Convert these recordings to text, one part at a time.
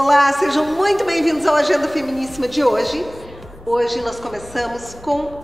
Olá, sejam muito bem-vindos ao Agenda Feminíssima de hoje. Hoje nós começamos com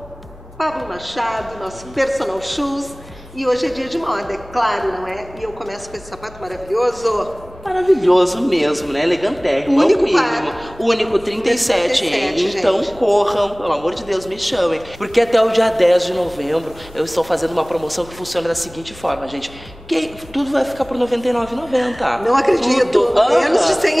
Pablo Machado, nosso personal shoes, e hoje é dia de moda, é claro, não é? E eu começo com esse sapato maravilhoso. Maravilhoso mesmo, né? Elegantérrimo. Único é o mínimo. par. Único 37, 37, hein? Então corram, pelo amor de Deus, me chamem. Porque até o dia 10 de novembro eu estou fazendo uma promoção que funciona da seguinte forma, gente. Que tudo vai ficar por R$ 99,90. Não acredito, Tudo. menos de 100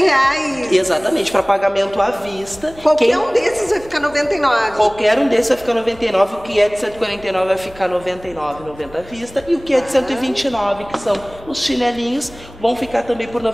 reais. Exatamente, para pagamento à vista. Qualquer Quem- um desses vai ficar 99. Qualquer um desses vai ficar 99, o que é de 149 vai ficar 99,90 à vista e o que é de 129, que são os chinelinhos, vão ficar também por 99.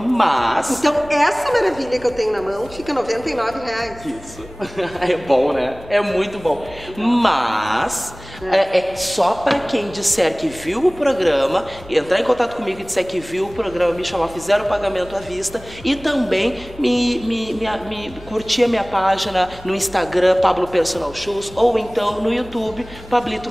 Mas Então, essa maravilha que eu tenho na mão fica 99 reais. isso é bom, né? É muito bom. Mas é, é só para quem disser que viu o programa, entrar em contato comigo e disser que viu o programa, me chamar, fizer o pagamento à vista e também me, me, me, me curtir a minha página no Instagram, Pablo Personal Shoes, ou então no YouTube, Pablito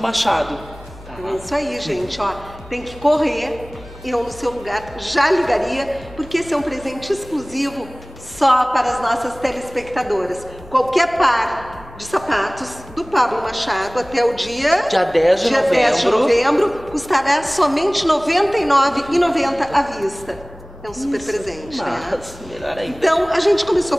Machado. Tá? É isso aí, gente, ó. Tem que correr. Eu, no seu lugar, já ligaria, porque esse é um presente exclusivo só para as nossas telespectadoras. Qualquer par de sapatos do Pablo Machado até o dia, Dia 10 de dia 10 de novembro. novembro custará somente R$ 99,90 à vista. É um super Isso, presente, né? Mas, melhor ainda. Então, a gente começou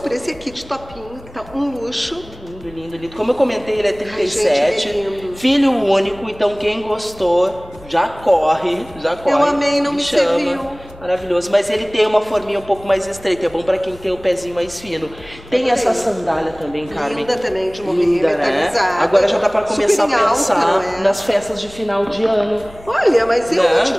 por esse aqui de topinho, que tá um luxo. Lindo, lindo, lindo. Como eu comentei, ele é 37. Ai, gente, é filho único, então quem gostou, já corre, já corre. amei, não me chama. serviu. Maravilhoso, mas ele tem uma forminha um pouco mais estreita, é bom pra quem tem o pezinho mais fino. Tem Adorei. essa sandália também, Carmen. Linda também, de morrer, Linda, né? metalizada. Agora já dá pra começar a alta, pensar não é? nas festas de final de ano. Olha, mas eu Né? vou te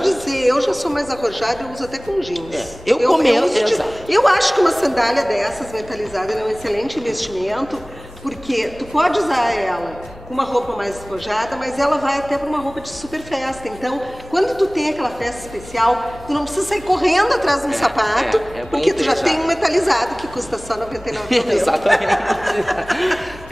dizer, eu já sou mais arrojada, eu uso até com jeans. É, eu uso de- exato. eu acho que uma sandália dessas metalizada é um excelente investimento, porque tu pode usar ela com uma roupa mais arrojada, mas ela vai até para uma roupa de super festa. Então, quando tu tem aquela festa especial, tu não precisa sair correndo atrás de um sapato, é, é porque tu já tem um metalizado que custa só R$ 99,90. Exatamente.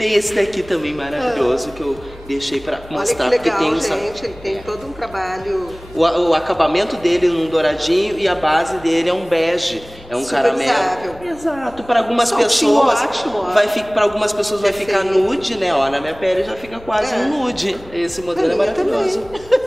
Tem esse daqui também maravilhoso que eu deixei pra Olha que mostrar. legal, porque tem um gente, ele tem todo um trabalho O, o acabamento dele é um douradinho e a base dele é um bege, é um caramelo. Exato, para algumas pessoas ótimo, vai ficar para algumas pessoas vai ficar nude, né? Ó, na minha pele já fica quase É. um nude. Esse modelo é maravilhoso.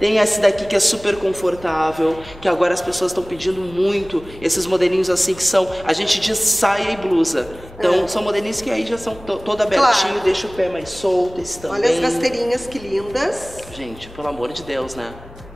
Tem esse daqui que é super confortável, que agora as pessoas estão pedindo muito. Esses modelinhos assim que são, a gente diz saia e blusa. Então É. são modelinhos que aí já são to- todo abertinho, Claro. deixa o pé mais solto, esse também. Olha as rasteirinhas que lindas. Gente, pelo amor de Deus, né?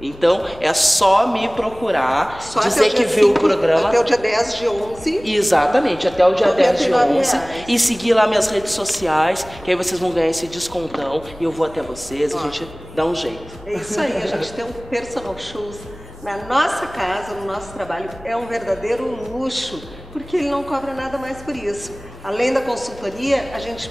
Então é só me procurar, Só dizer o que viu o 5, programa. Até o dia 10 de 11. Exatamente, até o dia 10 de 99 11. reais. E seguir lá minhas redes sociais, que aí vocês vão ganhar esse descontão. E eu vou até vocês, a Ó. gente dá um jeito. É isso aí, a gente tem um personal shoes na nossa casa, no nosso trabalho. É um verdadeiro luxo, porque ele não cobra nada mais por isso. Além da consultoria, a gente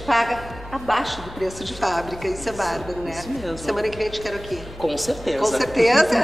paga abaixo do preço de fábrica. Isso é bárbaro, né? isso mesmo. Semana que vem te quero aqui. Com certeza. Com certeza.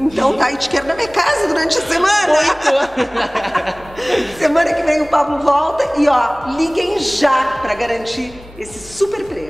Então tá, e te quero na minha casa durante a semana. Semana que vem o Pablo volta e ó, liguem já para garantir esse super preço.